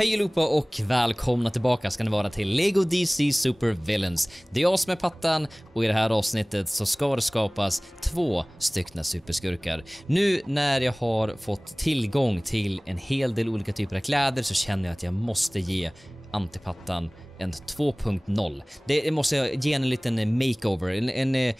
Hej allihopa och välkomna tillbaka ska ni vara till Lego DC Super Villains. Det är jag som är Pattan och i det här avsnittet så ska det skapas två stycken superskurkar. Nu när jag har fått tillgång till en hel del olika typer av kläder så känner jag att jag måste ge Antipattan en 2.0. Det måste jag ge en liten makeover, en, en, en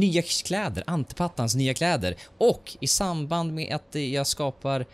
nya kläder, Antipattans nya kläder och i samband med att jag skapar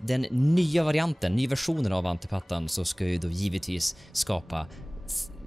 den nya varianten, nya versionen av Antipattan så ska jag ju då givetvis skapa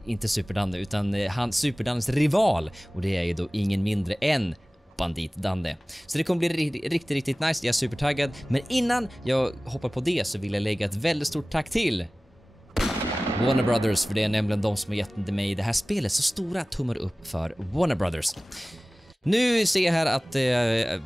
inte Superdanne utan eh, han Superdannes rival och det är ju då ingen mindre än Bandit Danne. Så det kommer bli riktigt, riktigt nice. Jag är supertaggad, men innan jag hoppar på det så vill jag lägga ett väldigt stort tack till Warner Brothers, för det är nämligen de som har gett mig det här spelet. Så stora tummar upp för Warner Brothers. Nu ser jag här att eh, eh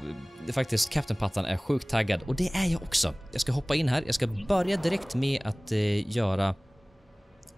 faktiskt Captain Pattan är sjukt taggad och det är jag också. Jag ska hoppa in här. Jag ska börja direkt med att eh, göra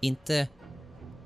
inte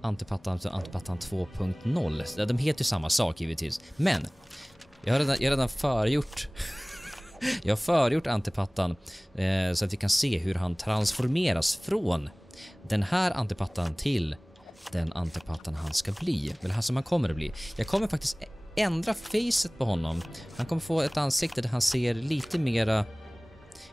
Antipattan utan Antipattan 2.0. De heter ju samma sak givetvis, men jag har redan, jag har redan förgjort jag har förgjort Antipattan eh, så att vi kan se hur han transformeras från den här Antipattan till den Antipattan han ska bli, eller han som han kommer att bli. Jag kommer faktiskt ändra facet på honom. Han kommer få ett ansikte där han ser lite mera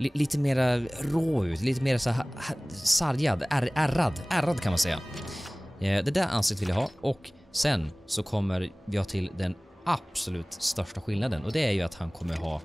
li, lite mera rå ut, lite mer så här sargad, är, ärrad, ärrad kan man säga. Eh, det där ansiktet vill jag ha och sen så kommer jag till den absolut största skillnaden och det är ju att han kommer ha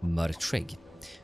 mörkt skägg.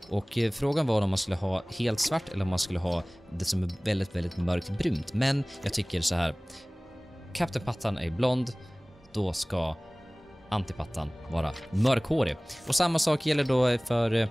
Och eh, frågan var om man skulle ha helt svart eller om man skulle ha det som är väldigt, väldigt mörkt brunt. Men jag tycker så här. Captain Pattan är blond, då ska antipattan vara mörkhårig. Och samma sak gäller då för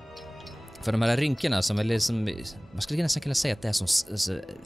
för de här rynkorna som är liksom, man skulle nästan kunna säga att det är som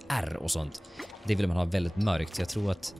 R och sånt. Det vill man ha väldigt mörkt. Jag tror att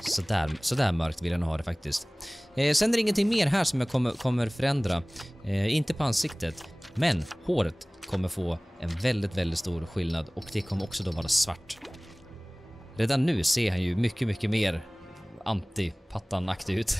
sådär, sådär mörkt vill jag nog ha det faktiskt. Eh, sen är det ingenting mer här som jag kommer, kommer förändra. Eh, inte på ansiktet, men håret kommer få en väldigt, väldigt stor skillnad och det kommer också då vara svart. Redan nu ser han ju mycket, mycket mer anti-Pattan-aktig ut.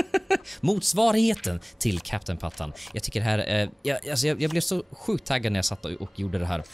Motsvarigheten till Captain Pattan. Jag tycker det här, eh, jag, alltså jag, jag, blev så sjukt taggad när jag satt och, och gjorde det här.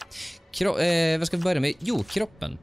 Kro eh, vad ska vi börja med? Jo, kroppen.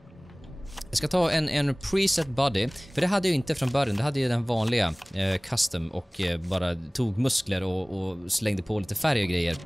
Jag ska ta en, en preset body, för det hade jag inte från början. Det hade ju den vanliga eh, custom och eh, bara tog muskler och, och, slängde på lite färg och grejer.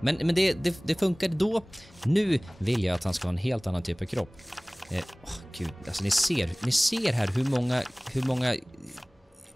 Men, men det, det, det funkade då. Nu vill jag att han ska ha en helt annan typ av kropp. Eh, oh, gud, alltså ni ser, ni ser här hur många, hur många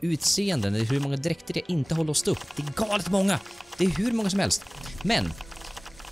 utseenden, hur många dräkter jag inte har låst upp. Det är galet många! Det är hur många som helst. Men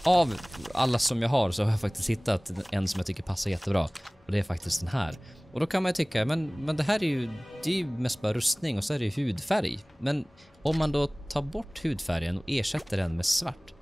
av alla som jag har så har jag faktiskt hittat en som jag tycker passar jättebra. Och det är faktiskt den här. Och då kan man ju tycka, men, men det här är ju, det är ju mest bara rustning och så är det ju hudfärg. Men om man då tar bort hudfärgen och ersätter den med svart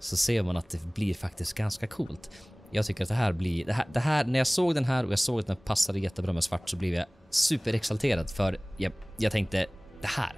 så ser man att det blir faktiskt ganska coolt. Jag tycker att det här blir, det här, det här, när jag såg den här och jag såg att den passade jättebra med svart så blev jag superexalterad för jag, jag tänkte det här,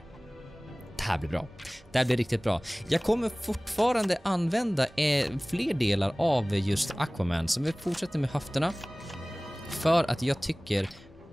det här blir bra. Det här blir riktigt bra. Jag kommer fortfarande använda eh, fler delar av just Aquaman, som vi fortsätter med höfterna. För att jag tycker,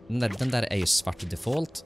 den där, den där är ju svart default.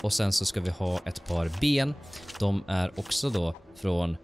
Och sen så ska vi ha ett par ben. De är också då från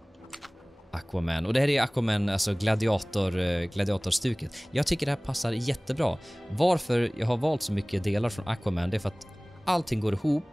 Aquaman. Och det här är Aquaman, alltså gladiator, eh, gladiatorstuket. Jag tycker det här passar jättebra. Varför jag har valt så mycket delar från Aquaman, det är för att allting går ihop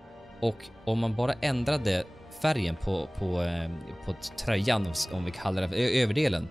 och om man bara ändrade färgen på, på, eh, på tröjan, om vi kallar det, överdelen,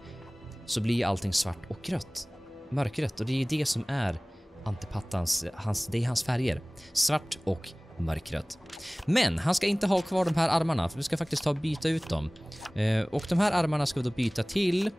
så blir allting svart och rött. Mörkrött och det är ju det som är Antipattans, hans, det är hans färger. Svart och mörkrött. Men han ska inte ha kvar de här armarna, för vi ska faktiskt ta och byta ut dem. Eh, och de här armarna ska vi då byta till...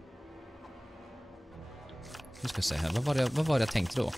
Nu ska vi se här, vad var det, vad var det jag tänkte då?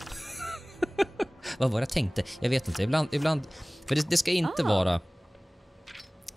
vad var det jag tänkte? Jag vet inte, ibland... ibland för det, det ska inte ah. vara...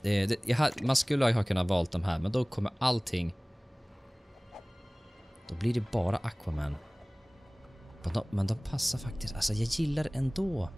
Det, det, jag, man skulle ha kunnat valt de här, men då kommer allting... Då blir det bara Aquaman. Men de, men de passar faktiskt. Alltså, jag gillar ändå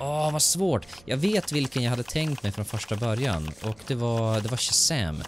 Åh, vad svårt. Jag vet vilken jag hade tänkt mig från första början och det var, det var Shazam.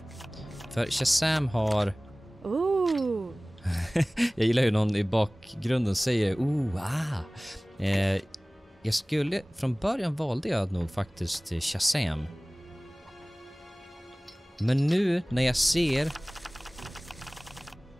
För Shazam har... Ooh. jag gillar hur någon i bakgrunden säger ooh, ah. Eh, jag skulle, från början valde jag nog faktiskt Shazam. Men nu när jag ser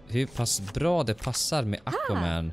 hur pass bra det passar med Aquaman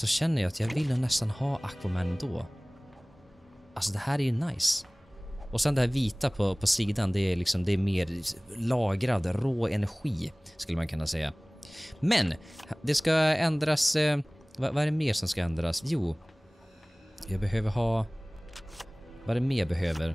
så känner jag att jag vill nog nästan ha Aquaman då. Alltså det här är ju nice. Och sen det här vita på, på sidan, det är liksom det är mer lagrad, rå energi skulle man kunna säga. Men det ska ändras... Eh, vad, vad är det mer som ska ändras? Jo, jag behöver ha... Vad är det mer jag behöver?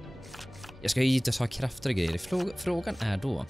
Jag ska ju givetvis ha krafter och grejer. Frå, frågan är då,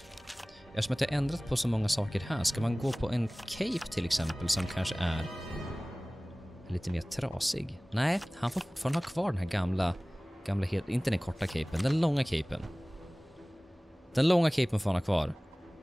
eftersom att jag ändrat på så många saker här, ska man gå på en cape till exempel som kanske är lite mer trasig? Nej, han får fortfarande ha kvar den här gamla, gamla inte den korta capen, den långa capen. Den långa capen får han ha kvar.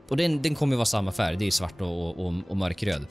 Och den, den kommer ju vara samma färg, det är ju svart och, och, och mörkröd.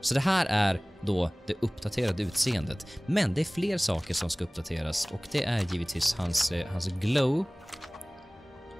Så det här är då det uppdaterade utseendet. Men det är fler saker som ska uppdateras och det är givetvis hans, eh, hans glow.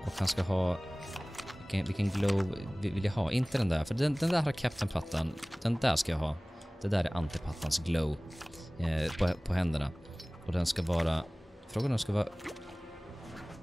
Och han ska ha... Vilken, vilken glow vill jag ha? Inte den där, för den, den där har Captain Pattan. Den där ska jag ha. Det där är Antipattans glow eh, på, på händerna. Och den ska vara... Frågan om den ska vara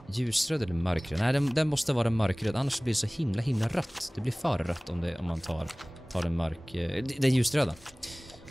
ljusröd eller mörkröd? Nej, den, den, måste vara mörkröd, annars blir det så himla himla rött. Det blir för rött om, det, om man tar, tar den mörk... Eh, den ljusröda.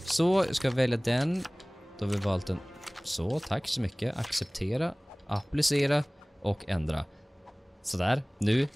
Så, ska jag välja den. Då har vi valt den. Så, tack så mycket. Acceptera, applicera och ändra. Sådär, nu.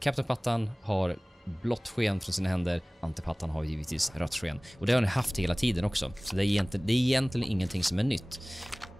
Captain Pattan har blått sken från sina händer. Antipattan har givetvis rött sken. Och det har ni haft hela tiden också. Så det är egentligen, det är egentligen ingenting som är nytt.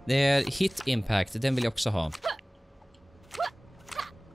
Det är Hit Impact, den vill jag också ha.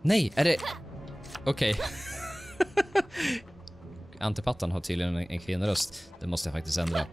Nej, är det... Okej. Okay. Antipattan har tydligen en kvinnoröst. Det måste jag faktiskt ändra.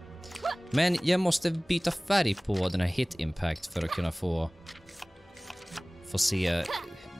Men jag måste byta färg på den här Hit Impact för att kunna få... Få se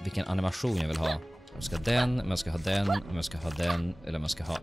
vilken animation jag vill ha. Om jag ska ha den, om jag ska ha den, om jag ska ha den, eller om jag ska ha...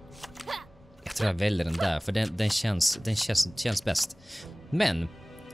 Jag tror jag väljer den där, för den, den, känns, den känns, känns bäst. Men,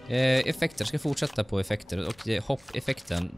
eh, effekter, jag ska fortsätta på effekter och eh,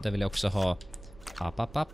där vill jag också ha App, app, app.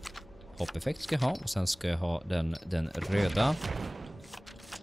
Hoppeffekt ska jag ha och sen ska jag ha den, den röda.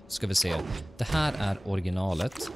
Ska vi se. Det här är originalet.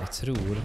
Jag tror...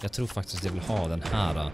Jag tror faktiskt att jag vill ha den här.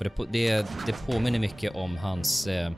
För det, det, det påminner mycket om hans... Eh,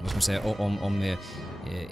vad ska man säga? Om, om eh,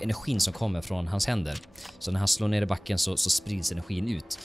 energin som kommer från hans händer. Så när han slår ner i backen så, så sprids energin ut.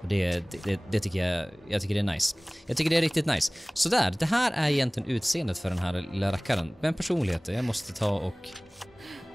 Och det, det, det, tycker jag, jag tycker det är nice. Jag tycker det är riktigt nice. Sådär, det här är egentligen utseendet för den här lilla rackaren. Men personligheten, jag måste ta och...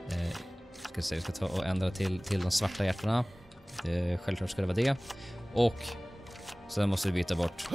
Eh, ska se, jag ska ta och ändra till, till de svarta hjärtorna. Eh, självklart ska det vara det. Och sen måste vi byta bort...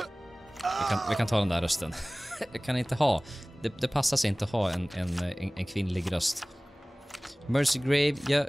Vi kan, vi kan ta den där rösten. jag kan inte ha... Det, det passar sig inte att ha en, en, en, en kvinnlig röst. Mercy Grave, jag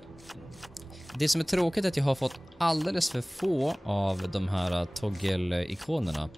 det som är tråkigt är att jag har fått alldeles för få av de här toggle-ikonerna.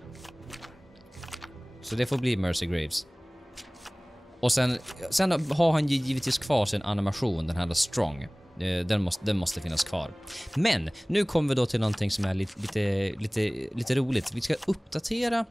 Så det får bli Mercy Graves. Och sen, sen har han ju givetvis kvar sin animation, den här strong. Eh, den måste, den måste finnas kvar. Men nu kommer vi då till någonting som är lite, lite, lite, lite roligt. Vi ska uppdatera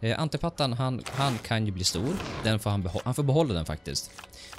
Eh, antipattan, han, han kan ju bli stor. Den får han, behå han får behålla den faktiskt.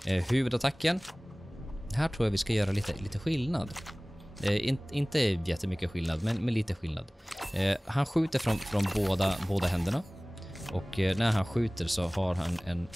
Eh, huvudattacken här tror jag vi ska göra lite, lite skillnad. Eh, in, inte jättemycket skillnad, men, men lite skillnad. Eh, han skjuter från, från båda, båda händerna. Och eh, när han skjuter så har han en...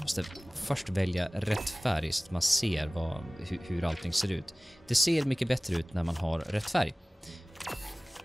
Måste först välja rätt färg så att man ser vad, hur, hur allting ser ut. Det ser mycket bättre ut när man har rätt färg.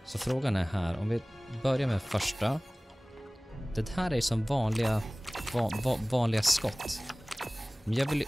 Så frågan är här, om vi börjar med första. Det här är som vanliga, va, va, vanliga skott. Men jag vill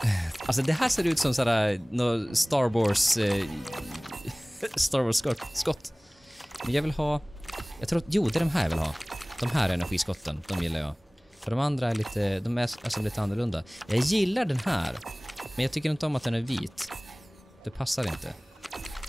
Alltså det här ser ut som sådär no Star Wars... Eh, Star Wars skott, skott. Men jag vill ha... Jag tror att... Jo, det är de här jag vill ha. De här energiskotten, de gillar jag. För de andra är lite... De är alltså lite annorlunda. Jag gillar den här. Men jag tycker inte om att den är vit. Det passar inte.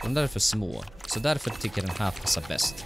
De där är för små. Så därför tycker jag den här passar bäst.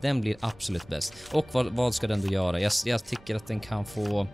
Den blir absolut bäst. Och vad, vad ska den då göra? Jag, jag tycker att den kan få...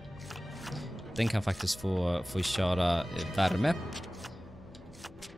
Den kan faktiskt få, få köra eh, värme.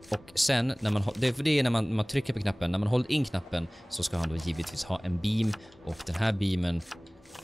Och sen när man, det, det är när man, man trycker på knappen, när man håller in knappen så ska han då givetvis ha en beam och den här beamen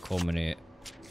kommer ni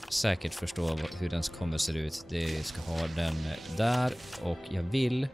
säkert förstå hur den kommer se ut. Det ska ha den där och jag vill...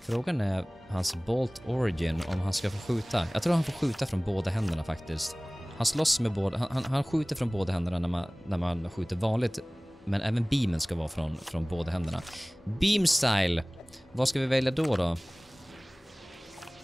Frågan är hans Bolt Origin om han ska få skjuta. Jag tror han får skjuta från båda händerna faktiskt. Han slåss med båda, han, han, han skjuter från båda händerna när man, när man skjuter vanligt. Men även beamen ska vara från, från båda händerna. Beam style. Vad ska vi välja då då?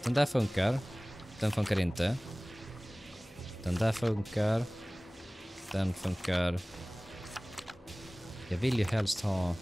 Den där funkar. Den funkar inte. Den där funkar. Den funkar. Jag vill ju helst ha...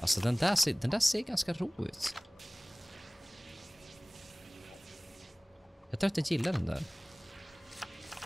Alltså den där ser, den där ser ganska rå ut. Jag tror att jag gillar den där.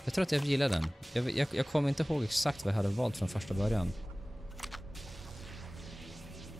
Jag tror att jag gillar den. Jag, jag, jag kommer inte ihåg exakt vad jag hade valt från första början.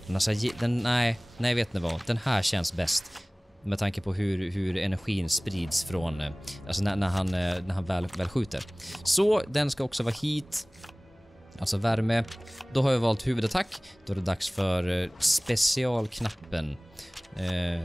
Men alltså, den, nej, nej vet ni vad? Den här känns bäst. Med tanke på hur, hur energin sprids från, eh, alltså när, när han, eh, när han väl, väl skjuter. Så den ska också vara hit. Alltså värme. Då har jag valt huvudattack. Då är det dags för eh, specialknappen. Eh,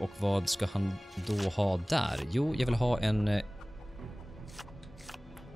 och vad ska han då ha där? Jo, jag vill ha en...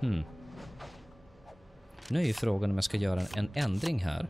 Hmm. Nu är ju frågan om jag ska göra en ändring här.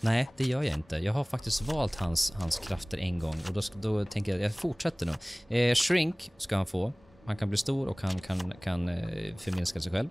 Nej, det gör jag inte. Jag har faktiskt valt hans, hans krafter en gång och då, då tänker jag jag fortsätter nog. Eh, shrink ska han få. Han kan bli stor och han kan, kan eh, förminska sig själv.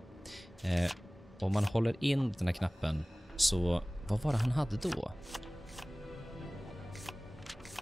Eh, om man håller in den här knappen så... Vad var det han hade då?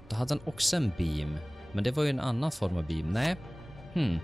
Då hade han också en beam. Men det var ju en annan form av beam. Nej. Hmm.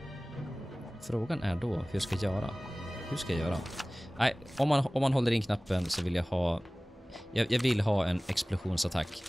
Frågan är då hur jag ska göra. Hur ska jag göra? Nej, om man, om man håller in knappen så vill jag ha jag, jag, vill ha en explosionsattack.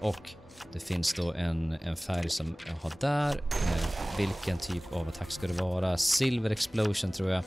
Och det finns då en, en färg som jag har där. Eh, vilken typ av attack ska det vara? Silver explosion tror jag.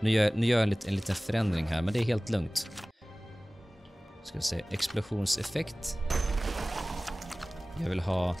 Nu gör, nu gör jag en, lit, en liten förändring här, men det är helt lugnt. Ska vi se, explosionseffekt. Jag vill ha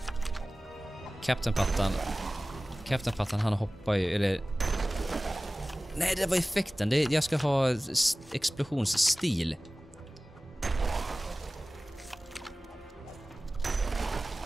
Captain Pattan. Captain Pattan han hoppar ju, eller... Nej, det var effekten. Det, jag ska ha explosionsstil.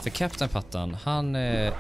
För Captain Pattan, han, eh,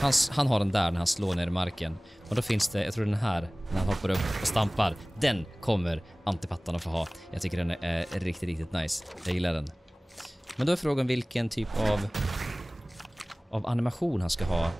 han, han har den där när han slår ner i marken. Och då finns det, jag tror den här, när han hoppar upp och stampar. Den kommer Antipattan att få ha. Jag tycker den är riktigt, riktigt nice. Jag gillar den. Men då är frågan vilken typ av, av animation han ska ha.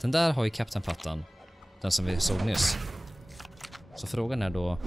Den där har ju Captain Pattan. Den som vi såg nyss. Så frågan är då...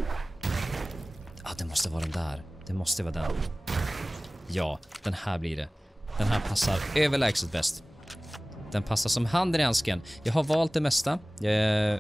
Ja, ah, det måste vara den där. Det måste vara den. Ja, den här blir det. Den här passar överlägset bäst. Den passar som handen i handsken. Jag har valt det mesta. Eh,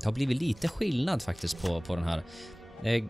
det har blivit lite skillnad faktiskt på, på den här. Eh,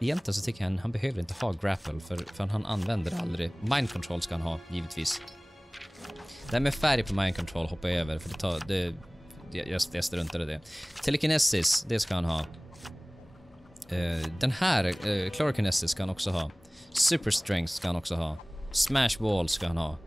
egentligen så tycker jag han, han behöver inte ha grapple för, för han använder det aldrig. Mind control ska han ha, givetvis. Det här med färg på mind control hoppar jag över för det tar... Det, jag, jag struntade det. Telekinesis, det ska han ha. Eh, den här, uh, Chlorokinesis ska han också ha. Super strength ska han också ha. Smash wall ska han ha.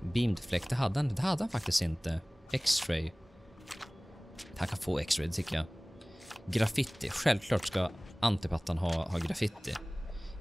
Beamed fläkt, det hade han, det hade han faktiskt inte. X-ray. Han kan få X-ray, det tycker jag. Graffiti, självklart ska antipattan ha, ha graffiti.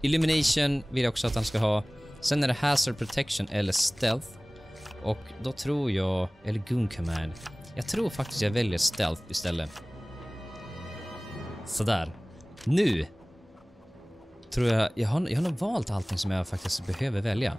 Illumination vill jag också att han ska ha. Sen är det Hazard Protection eller Stealth. Och då tror jag, eller Gun Command. Jag tror faktiskt jag väljer Stealth istället. Sådär. Nu tror jag, jag har, jag har nog valt allting som jag faktiskt behöver välja.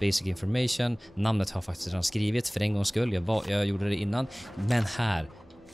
Basic information, namnet har jag faktiskt redan skrivit för en gångs skull. Jag, var, jag gjorde det innan. Men här,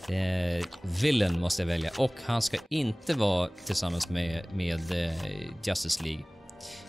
eh, Villain måste jag välja och han ska inte vara tillsammans med, med eh, Justice League.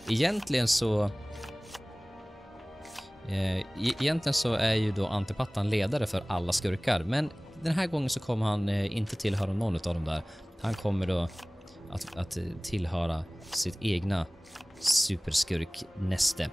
Egentligen så... Eh, e-, egentligen så är ju då Antipattan ledare för alla skurkar, men den här gången så kommer han eh, inte tillhöra någon av dem där. Han kommer då att, att tillhöra sitt egna superskurknäste.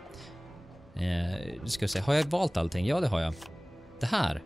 Eh, ska vi se, har jag valt allting? Ja, det har jag. Det här,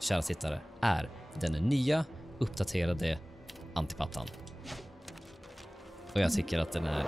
kära tittare, är den nya uppdaterade antipattan. Och jag tycker att den är...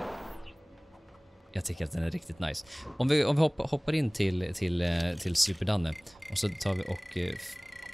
Jag tycker att den är riktigt nice. Om vi, om vi hoppar, hoppar in till, till, eh, till Superdanne och så tar vi och eh,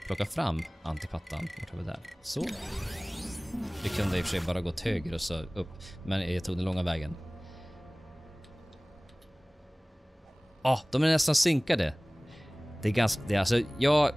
plockar fram antipattan. Vart har vi där? Så. Vi kunde i och för sig bara gått höger och så upp, men jag tog den långa vägen. Ja, ah, de är nästan synkade. Det är ganska, det är alltså, jag...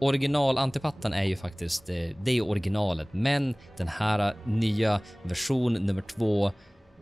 Original antipattan är ju faktiskt, det, det är ju originalet, men den här nya version nummer två,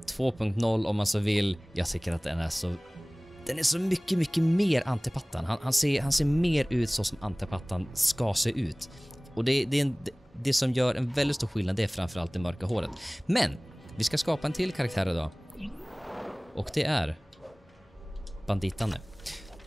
2.0 om man så vill, jag tycker att den är så den är så mycket, mycket mer antipattan. Han, han, ser, han ser mer ut så som antipattan ska se ut. Och det, det, är en, det som gör en väldigt stor skillnad det är framförallt det mörka håret. Men vi ska skapa en till karaktär idag. Och det är Bandit-Danne.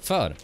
För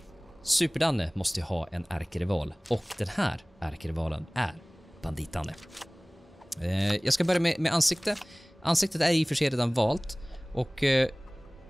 Super-Danne måste ju ha en ärkerival och den här ärkerivalen är Bandit-Danne. Eh, jag ska börja med, med ansikte. Ansiktet är i och för sig redan valt och eh,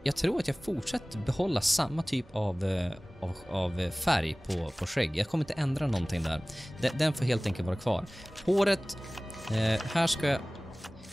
jag tror att jag fortsätter behålla samma typ av, eh, av, av, eh, färg på, på skägg. Jag kommer inte ändra någonting där. Den, den får helt enkelt vara kvar. Håret, eh, här ska jag...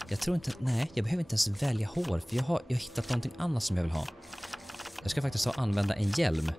Jag tror inte... Nej, jag behöver inte ens välja hår för jag har, jag har hittat någonting annat som jag vill ha. Jag ska faktiskt ha använda en hjälm.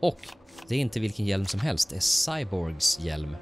Och det är inte vilken hjälm som helst, det är Cyborgs hjälm.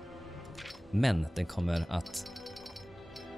Men den kommer att...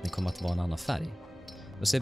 Den kommer att vara en annan färg. Och se,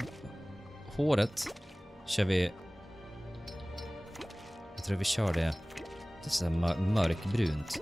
håret kör vi... Jag tror vi kör det... Det är så mörkbrunt.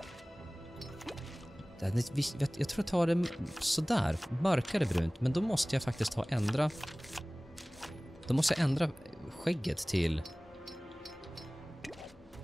Jag tror jag tar det sådär, mörkare brunt, men då måste jag faktiskt ha ändra... Då måste jag ändra skägget till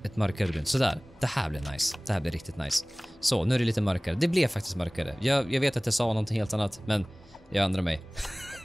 ett mörkare brunt. Sådär. Det här blir nice. Det här blir riktigt nice. Så, nu är det lite mörkare. Det blev faktiskt mörkare. Jag, jag vet att jag sa någonting helt annat, men jag ändrar mig.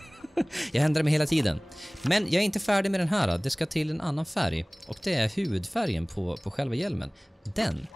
jag ändrar mig hela tiden. Men jag är inte färdig med den här. Det ska till en annan färg och det är hudfärgen på, på själva hjälmen. Den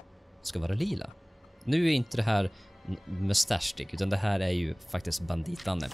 ska vara lila. Nu är inte det här mustaschstick, utan det här är ju faktiskt bandit-Danne.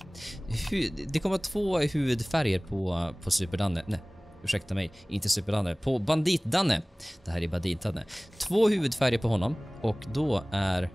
Det kommer två hudfärger på, på super-Danne. Nej, ursäkta mig, inte Super-Danne, på Bandit-Danne. Det här är Bandit-Danne. Två huvudfärger på honom och då är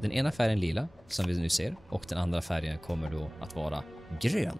den ena färgen lila, som vi nu ser, och den andra färgen kommer då att vara grön.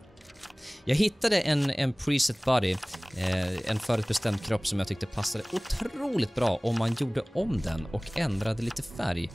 Jag hittade en, en preset body, eh, en förutbestämd kropp som jag tyckte passade otroligt bra om man gjorde om den och ändrade lite färg.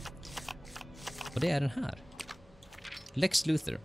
Och det är den här. Lex Luthor.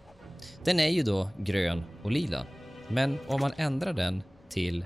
Den är ju då grön och lila. Men om man ändrar den till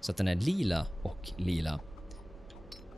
så att den är lila och lila.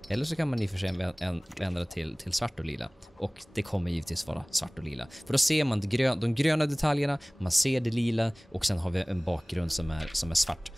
Eller så kan man i och för sig ändra till, till svart och lila. Och det kommer givetvis vara svart och lila. För då ser man grön, de gröna detaljerna, man ser det lila och sen har vi en bakgrund som är, som är svart.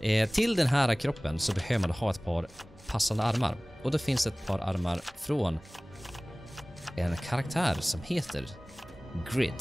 Eh, till den här kroppen så behöver man ha ett par passande armar. Och då finns ett par armar från en karaktär som heter Grid.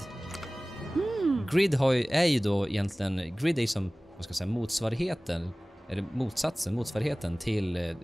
Grid har ju, är ju då egentligen, Grid är ju som, vad ska jag säga, motsvarigheten, eller motsatsen, motsvarigheten till, eh,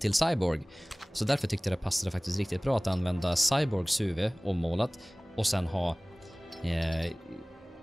till Cyborg. Så därför tyckte jag det passade faktiskt riktigt bra att använda Cyborgs huvud ommålat och sen ha eh,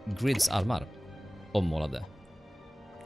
Grids armar ommålade.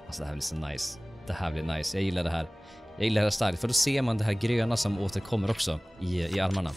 Alltså det här blir så nice. Det här blir nice. Jag gillar det här. Jag gillar det starkt för då ser man det här gröna som återkommer också i, i armarna.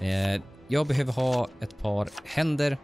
Eh, jag behöver ha ett par händer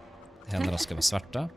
Händerna ska vara svarta.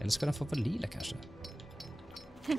Eller ska den få vara lila kanske?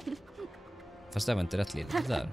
Fast det var inte rätt lila. Det där.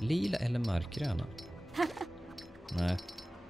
Lila eller mörkgröna? Nej.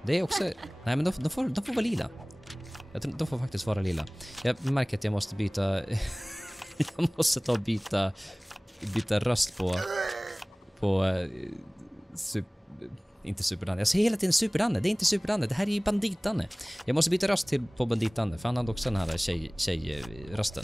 Det är också... Nej men de, de, får, de får vara lila. Jag tror, de får faktiskt vara lila. Jag märker att jag måste byta... jag måste ta och byta... Byta röst på... På... Super, inte Super-Danne. Jag säger hela tiden Super-Danne. Det är inte Super-Danne. Det här är ju Bandit-Danne. Jag måste byta röst till på Bandit-Danne för han hade också den här tjej, tjejrösten.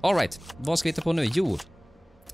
Alright, vad ska vi hitta på nu? Jo,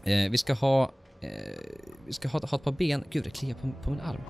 eh, vi ska ha... Eh, vi ska ha, ha ett par ben. Gud, det kliar på, på min arm.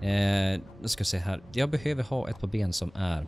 Eh, nu ska jag se här. Jag behöver ha ett par ben som är...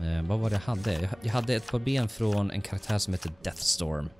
Eh, vad var det jag hade? Jag, jag hade ett par ben från en karaktär som heter Deathstorm.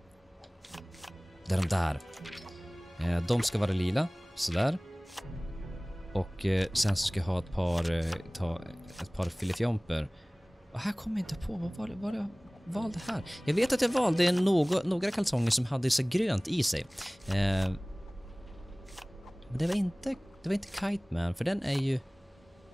Det är de där. Eh, de ska vara lila. Sådär. Och eh, sen så ska jag ha ett par, eh, ta ett par filifjomper. Och här kommer jag inte på, vad var det, vad det valde här? Jag vet att jag valde någo, några kalsonger som hade så grönt i sig. Eh, men det var inte, det var inte Kite Man, för den är ju...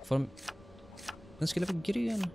Form, den skulle vara grön.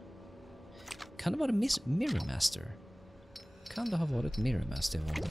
Kan det vara Miss Mirror Master? Kan det ha varit Mirror Master jag valde?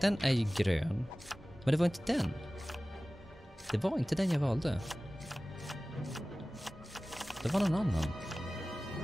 Den är ju grön. Men det var inte den. Det var inte den jag valde. Det var någon annan.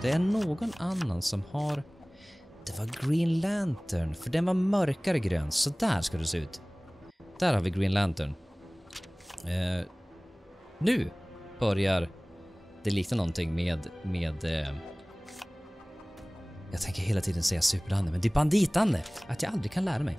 Det är någon annan som har... Det var Green Lantern, för den var mörkare grön. Så där ska det se ut. Där har vi Green Lantern. Eh, nu börjar det likna någonting med... med eh, Jag tänker hela tiden säga Superande, men det är Banditande. Att jag aldrig kan lära mig.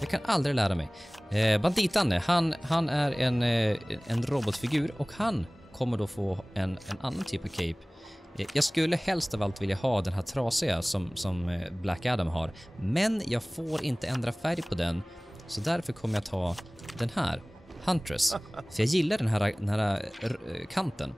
Jag kan aldrig lära mig. Eh, Bandit-Danne, han, han är en, eh, en robotfigur och han kommer då få en, en annan typ av cape. Eh, jag skulle helst av allt vilja ha den här trasiga som, som eh, Black Adam har, men jag får inte ändra färg på den, så därför kommer jag ta den här, Huntress. För jag gillar den här, den här eh, kanten.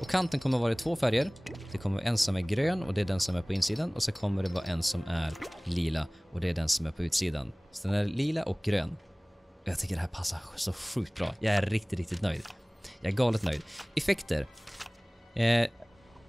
Och kanten kommer vara i två färger. Det kommer vara en som är grön och det är den som är på insidan och så kommer det vara en som är lila och det är den som är på utsidan. Så den är lila och grön. Jag tycker det här passar så sjukt bra. Jag är riktigt, riktigt nöjd. Jag är galet nöjd. Effekter. Eh,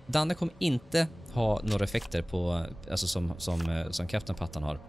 Danne kommer inte ha några effekter på, alltså som, som, eh, som Captain Pattan har.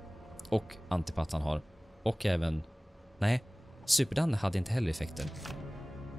Och Antipattan har. Och även, nej, Super-Danne hade inte heller effekter.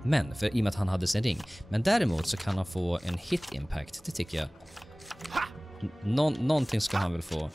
Men, för i och med att han hade sin ring. Men däremot så kan han få en hit impact, det tycker jag. Nå någonting ska han väl få.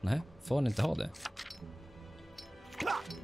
Nej, får han inte ha det?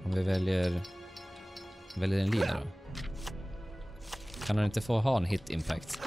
Om vi väljer... Väljer en lila då? Kan han inte få ha en hit impact?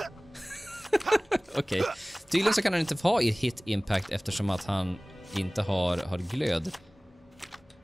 Okej. Tydligen så kan han inte få ha hit impact eftersom att han inte har, har glöd.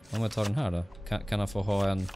Om jag tar den här då? Kan, kan han få ha en...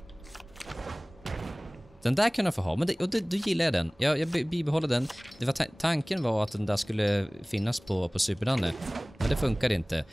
Den där kan han få ha, men det, och det, då gillar jag den. Jag, jag bibehåller den. Det var ta tanken var att den där skulle finnas på, på Super-Danne. Men det funkar inte.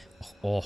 Åh,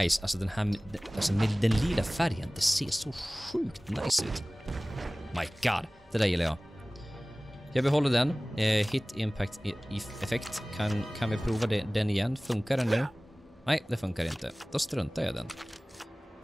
nice! Alltså den här, alltså med den lila färgen, det ser så sjukt nice ut. My god, det där gillar jag. Jag behåller den. Eh, Hit-impact-effekt. Kan, kan vi prova det, den igen? Funkar den nu? Nej, det funkar inte. Då struntar jag i den.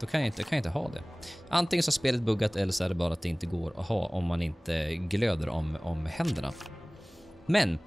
Då kan jag inte, kan jag inte ha det. Antingen så har spelet buggat eller så är det bara att det inte går att ha om man inte glöder om, om händerna. Men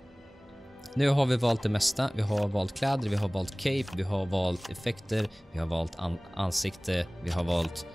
nu har vi valt det mesta. Vi har valt kläder, vi har valt cape, vi har valt effekter, vi har valt an ansikte, vi har valt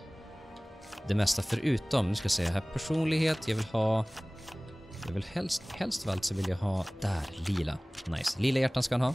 det mesta förutom, nu ska jag säga här, personlighet, jag vill ha jag vill helst, helst av allt så vill jag ha där, lila. Nice. Lila hjärtan ska han ha.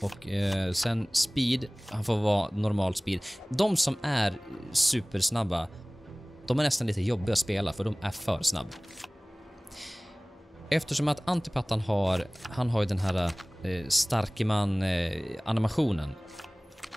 Och eh, sen speed, han får vara normal speed. De som är supersnabba, de är nästan lite jobbiga att spela för de är för snabb. Eftersom att Antipattan har, han har ju den här eh, Starkeman eh, animationen.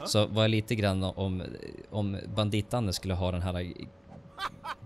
Så var jag lite grann om, om Bandit-Danne skulle ha den här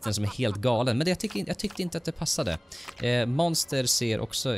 den som är helt galen. Men det, jag, tyck, jag tyckte inte att det passade. Eh, Monster ser också...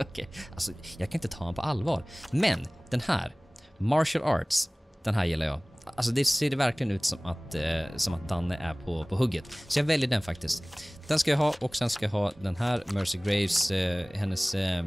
Okej, alltså jag kan inte ta honom på allvar. Men den här, Martial Arts, den här gillar jag. Alltså det ser verkligen ut som att, eh, som att Danne är på, på hugget. Så jag väljer den faktiskt. Den ska jag ha och sen ska jag ha den här, Mercy Graves, eh, hennes eh,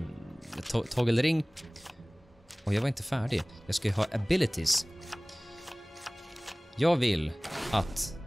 to toggelring. Och jag var inte färdig. Jag ska ju ha abilities. Jag vill att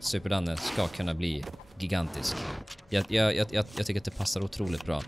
Super-Danne ska kunna bli gigantisk. Jag, jag, jag, jag, jag tycker att det passar otroligt bra.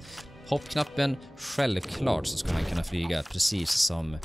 Hoppknappen, självklart så ska han kunna flyga precis som,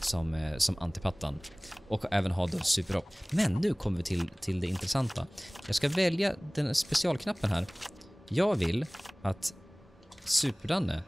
som, eh, som Antipattan. Och även ha då superhopp. Men nu kommer vi till, till det intressanta. Jag ska välja den specialknappen här. Jag vill att Super-Danne...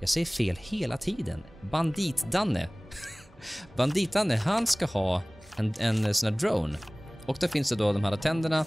Jag säger fel hela tiden. Bandit-Danne. Banditanne, han ska ha en, en sån här drone. Och då finns det då de här tänderna.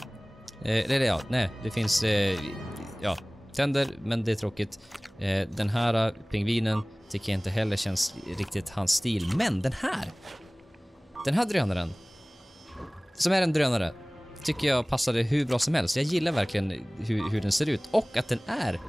Eh, eller ja, nej, det finns eh, ja, tänder, men det är tråkigt. Eh, den här pingvinen tycker jag inte heller känns riktigt hans stil. Men den här! Den här drönaren, som är en drönare, tycker jag passade hur bra som helst. Jag gillar verkligen hur, hur den ser ut och att den är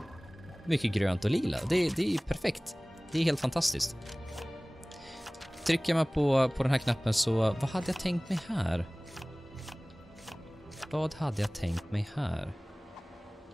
mycket grönt och lila. Det, det är perfekt. Det är helt fantastiskt. Trycker man på, på den här knappen så, vad hade jag tänkt mig här? Vad hade jag tänkt mig här?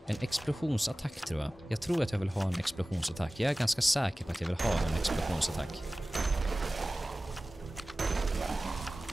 En explosionsattack tror jag. Jag tror att jag vill ha en explosionsattack. Jag är ganska säker på att jag vill ha en explosionsattack.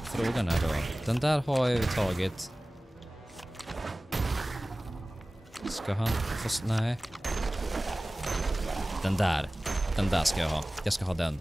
Frågan är då, den där har jag ju tagit. Ska han få... Nej. Den där. Den där ska jag ha. Jag ska ha den.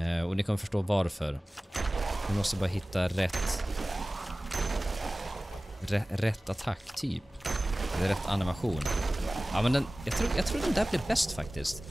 Eh, och ni kommer förstå varför. Vi måste bara hitta rätt... Rätt attack, typ. Eller rätt animation. Ja, men den... Jag tror, jag tror den där blir bäst faktiskt.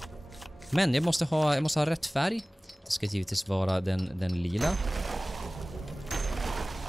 Men jag måste ha, jag måste ha rätt färg. Det ska givetvis vara den, den lila.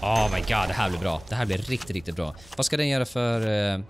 Oh my god, det här blir bra. Det här blir riktigt, riktigt bra. Vad ska den göra för... eh,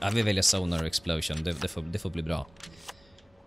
Ja, vi väljer Sonar Explosion. Det, det, får, det får bli bra.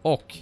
Och...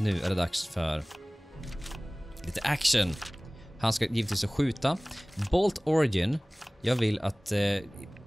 Nu är det dags för lite action. Han ska givetvis skjuta. Bolt Origin. Jag vill att eh,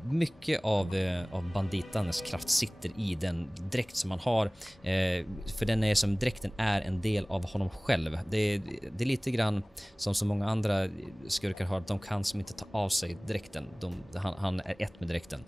mycket av, eh, av banditans kraft sitter i den dräkt som han har. Eh, för den är som dräkten är en del av honom själv. Det, det är lite grann som så många andra skurkar har, de kan som inte ta av sig dräkten. De, han, han, är ett med dräkten.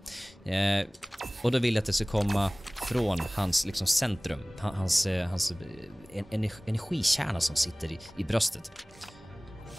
Eh, och då vill jag att det ska komma från hans liksom centrum, hans, hans eh, eh energikärna som sitter i, i bröstet.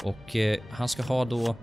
Och eh, han ska ha då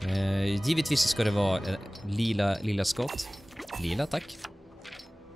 Eh, givetvis ska det vara eh, lila, lila skott. Lila, tack.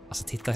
Alltså titta.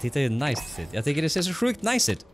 Titta hur nice ut. Jag tycker det ser så sjukt nice ut.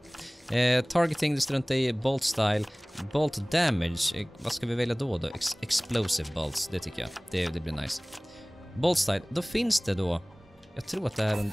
Eh, targeting, det struntar i. Bolt style. Bolt damage. Eh, vad ska vi välja då? då? Ex explosive bolts, det tycker jag. Det, det blir nice. Bolt style, då finns det då... Jag tror att det är en...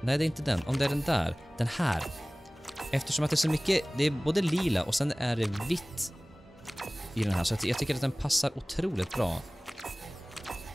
Nej, det är inte den. Om det är den där. Den här. Eftersom att det är så mycket... Det är både lila och sen är det vitt i den här. Så jag tycker att den passar otroligt bra.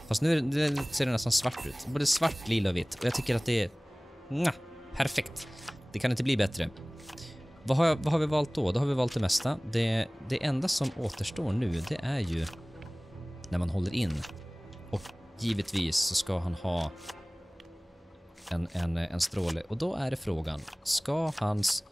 Fast nu, ser den nästan svart ut. Både svart, lila och vitt. Och jag tycker att det är... Nja, perfekt. Det kan inte bli bättre. Vad har, jag, vad har vi valt då? Då har vi valt det mesta. Det, det enda som återstår nu, det är ju när man håller in. Och givetvis så ska han ha en, en, en stråle. Och då är det frågan, ska hans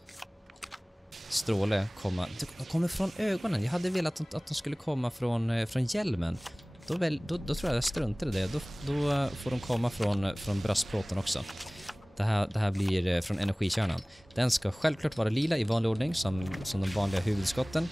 stråle komma... De kommer från ögonen. Jag hade velat att, att de skulle komma från, eh, från hjälmen. Då, väl, då, då tror jag jag struntar i det. Då, då får de komma från, eh, från bröstplåten också. Det här, det här blir eh, från energikärnan. Den ska självklart vara lila i vanlig ordning som, som de vanliga huvudskotten.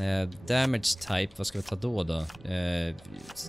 Eh, damage type, vad ska vi ta då då? Eh,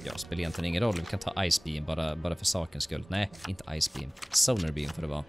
ja, spelar egentligen ingen roll. Vi kan ta Ice Beam bara, bara för sakens skull. Nej, inte Ice Beam. Sonar Beam får det vara.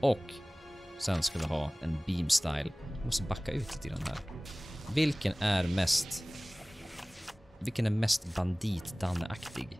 Och Sen ska vi ha en beam style. Jag måste backa ut lite den här. Vilken är mest... Vilken är mest bandit-Danne-aktig?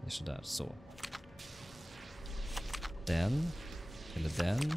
Det är sådär, så. Den. Eller den.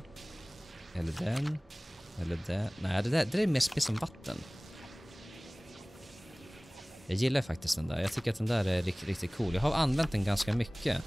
Eller den. Eller det? Nej, det där, det där är mest som vatten. Jag gillar faktiskt den där. Jag tycker att den där är riktigt, riktigt cool. Jag har använt den ganska mycket.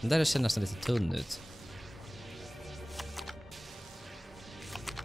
Den där ser nästan lite tunn ut.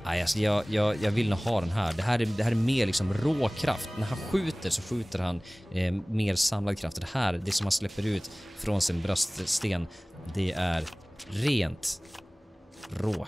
Nej, alltså jag, jag, jag vill nog ha den här. Det här är, det här är mer liksom råkraft. När han skjuter så skjuter han eh, mer samlad kraft. Det här, det som han släpper ut från sin bröststen, det är rent rå.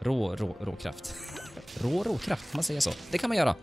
Rå, rå, råkraft. rå, råkraft, kan man säga så? Det kan man göra.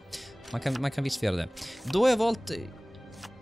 Man kan, man kan visst göra det. Då har jag valt eh,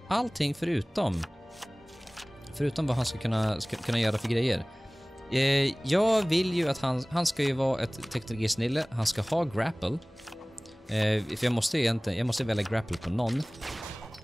allting förutom Förutom vad han ska kunna, ska kunna göra för grejer. Eh, jag vill ju att han, han ska ju vara ett teknologisnille. Han ska ha grapple. Eh, för jag måste egentligen, jag måste välja grapple på någon.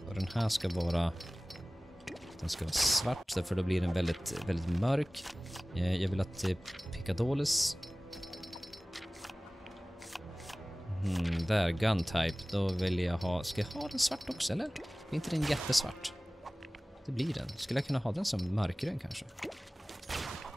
Och den här ska vara... Den ska vara svart, för då blir den väldigt, väldigt mörk. Eh, jag vill att eh, Picadoles... Mm, där, gun type. Då vill jag ha... Ska jag ha den svart också, eller? Är inte den jättesvart? Det blir den. Skulle jag kunna ha den som mörkgrön kanske?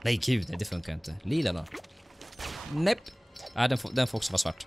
Nej gud, nej det funkar inte. Lila då? Nej. Nej, den får, den får också vara svart.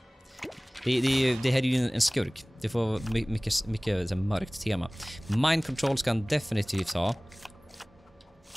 Det, det, det här är ju en skurk. Det får mycket, mycket eh, så mörkt tema. Mind control ska han definitivt ha.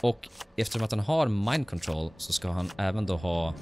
Och eftersom att han har mind control så ska han även då ha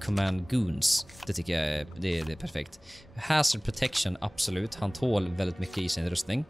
command goons. Det tycker jag är, det, det är perfekt. Hazard protection, absolut. Han tål väldigt mycket i sin rustning.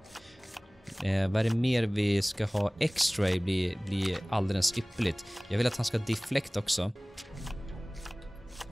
Eh, vad är det mer vi ska ha? X-ray blir, blir alldeles ypperligt. Jag vill att han ska deflect också.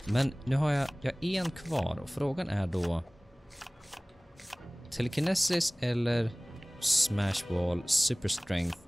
Men nu har jag, jag har en kvar och frågan är då... Telekinesis eller Smash Wall, Super Strength,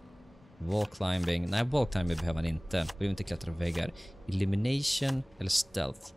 Wall Climbing. Nej, Wall Climbing behöver han inte. Behöver inte klättra på väggar. Elimination eller Stealth.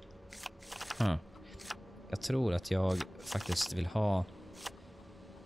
Huh. Jag tror att jag faktiskt vill ha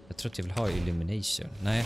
jag tror att jag vill ha Illumination. Nej.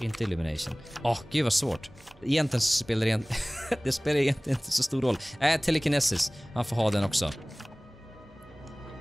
Inte Illumination. Åh, oh, gud vad svårt. Egentligen så spelar det, en... det spelar egentligen inte så stor roll. Äh, Telekinesis. Han får ha den också.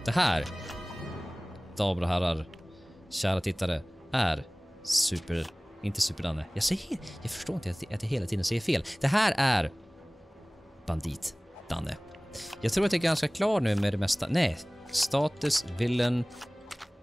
Det här, damer och herrar, kära tittare, är super... Inte super Jag säger... Jag förstår inte att jag, att jag hela tiden säger fel. Det här är Bandit Danne. Jag tror att jag är ganska klar nu med det mesta. Nej, status, villain,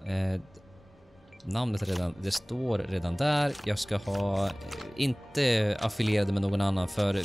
Eh, namnet redan, det står redan där. Jag ska ha, eh, inte affilierade med någon annan för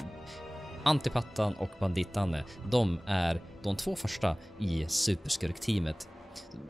Antipattan och Bandit-Danne, de är de två första i superskurkteamet.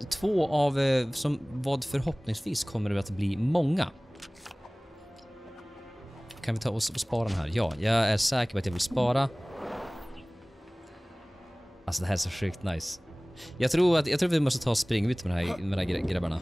Två av, eh, som vad förhoppningsvis kommer det att bli många. Kan vi ta oss och spara den här? Ja, jag är säker på att jag vill spara. Alltså det här är så sjukt nice. Jag tror att, jag tror att vi måste ta springvitt med, de här, med de här grabbarna.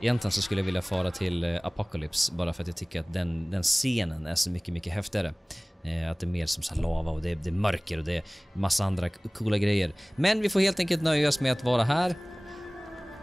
Egentligen så skulle jag vilja fara till eh, Apocalypse bara för att jag tycker att den, den scenen är så mycket, mycket häftigare. Eh, att det är mer som så lava och det är, det är mörker och det är massa andra coola grejer. Men vi får helt enkelt nöja oss med att vara här.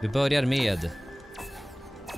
Vi börjar med...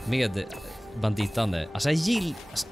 Med banditande. Alltså jag gillar... Alltså,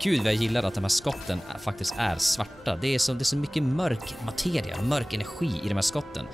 gud vad jag gillar att de här skotten faktiskt är svarta. Det är, så, det är så mycket mörk materia, mörk energi i de här skotten.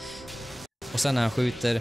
Och sen när han skjuter...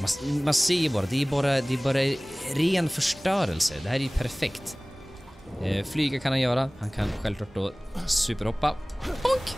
Man, man ser ju bara, det är bara, det är bara ren förstörelse. Det här är ju perfekt. Eh, flyga kan han göra. Han kan självklart då superhoppa. Bonk!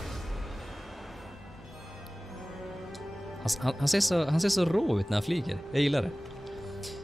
Han, han, han, ser så, han ser så rå ut när han flyger. Jag gillar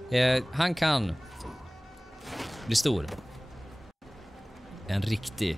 det. Eh, han kan bli stor. En riktig,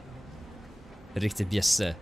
riktig bjässe.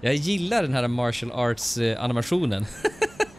Jag gillar den här martial arts eh, animationen.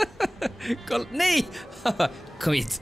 Kolla, nej! Kom hit!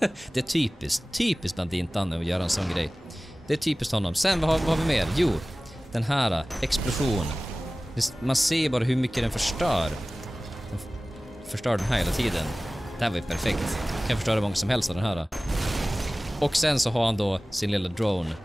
det är typiskt, typiskt Bandintanne att göra en sån grej. Det är typiskt honom. Sen vad har, vad har vi mer? Jo, den här eh, explosion. Man ser bara hur mycket den förstör. Den förstör den här hela tiden. Det här var ju perfekt. Kan förstöra många som helst av den här. Och sen så har han då sin lilla drone.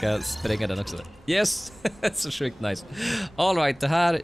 Kan jag spränga den också? Yes! så sjukt nice. Alright, det här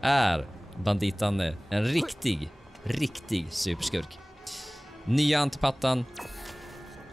är Banditanne. En riktig, riktig superskurk. Nya antipattan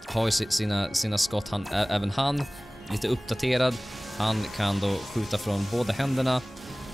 har ju sina, sina skott, han, även han. Lite uppdaterad. Han kan då skjuta från båda händerna.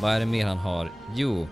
Vad är det mer han har? Jo,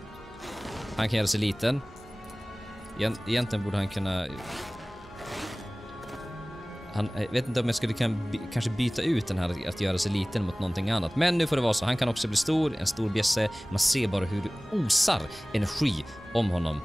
han kan göra sig liten. Egentligen borde han kunna... Han, jag vet inte om jag skulle kan, kanske byta ut den här att göra sig liten mot någonting annat. Men nu får det vara så. Han kan också bli stor, en stor bjässe. Man ser bara hur det osar energi om honom.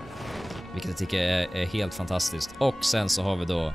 Vilket jag tycker är, är, helt fantastiskt. Och sen så har vi då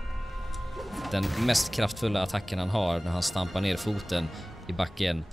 den mest kraftfulla attacken han har när han stampar ner foten i backen.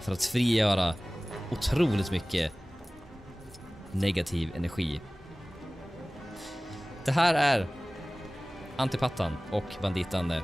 För att frigöra otroligt mycket negativ energi. Det här är Antipattan och Banditande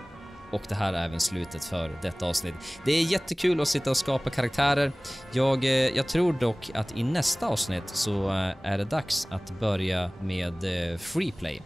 och det här är även slutet för detta avsnitt. Det är jättekul att sitta och skapa karaktärer. Jag, eh, jag tror dock att i nästa avsnitt så eh, är det dags att börja med eh, Freeplay.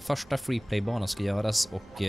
Första Freeplay-banan ska göras och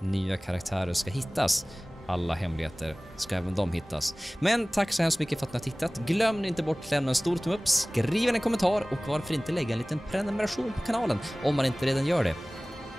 nya karaktärer ska hittas. Alla hemligheter ska även de hittas. Men tack så hemskt mycket för att ni har tittat. Glöm inte bort att lämna en stor tumme upp, skriv en kommentar och varför inte lägga en liten prenumeration på kanalen om man inte redan gör det.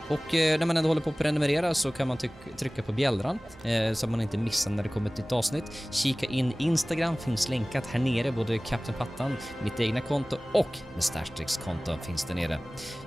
Och eh, när man ändå håller på att prenumerera så kan man trycka på bjällran eh, så att man inte missar när det kommer ett nytt avsnitt. Kika in Instagram, finns länkat här nere, både Kapten Pattan, mitt egna konto och Mustaschtricks konto finns där nere.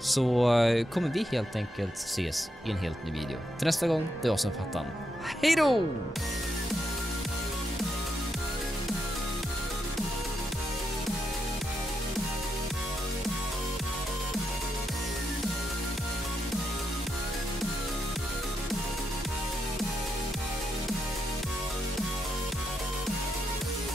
Så eh, kommer vi helt enkelt ses i en helt ny video. Till nästa gång, det är jag som Pattan. Hej då!